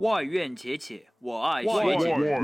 外院且且，我爱学外姐。院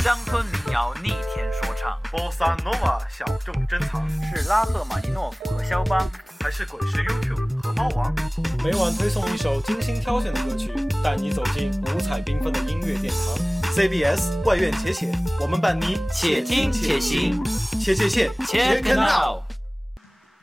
乡村民谣逆天说唱，波萨诺瓦小众珍藏，是拉赫玛尼诺夫和肖邦。还是滚石 YouTube 和猫王？每晚推送一首精心挑选的歌曲，带你走进五彩缤纷的音乐殿堂。CBS 外院且且，我们伴你且听且行，且且且 Check it out。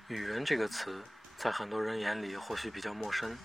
语人这个词，在很多人眼里或许比较陌生，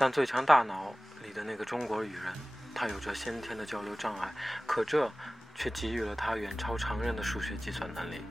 但《最强大脑》里的那个中国语人，他有着先天的交流障碍，可这却给予了他远超常人的数学计算能力，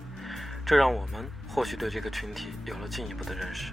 这让我们或许对这个群体有了进一步的认识。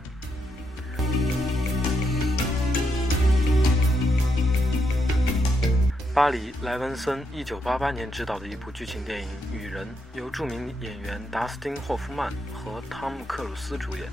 巴黎莱文森1988年执导的一部剧情电影《雨人》，由著名演员达斯汀·霍夫曼和汤姆·克鲁斯主演。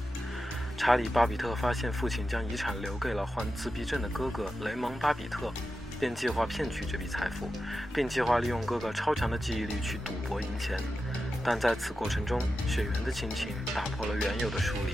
查理·巴比特发现父亲将遗产留给了患自闭症的哥哥雷蒙·巴比特，便计划骗取这笔财富，并计划利用哥哥超强的记忆力去赌博赢钱。但在此过程中，血缘的亲情打破了原有的疏离，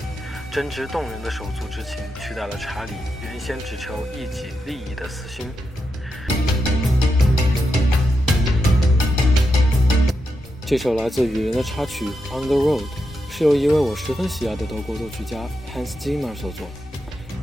真挚动人的手足之情取代了查理原先只求一己利益的私心。这首来自雨人的插曲《On the Road》是由一位我十分喜爱的德国作曲家 Hans Zimmer 所作，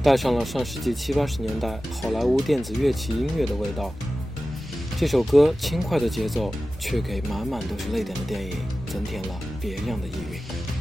带上了上世纪七八十年代好莱坞电子乐器音乐的味道。这首歌轻快的节奏，却给满满都是泪点的电影增添了别样的意蕴。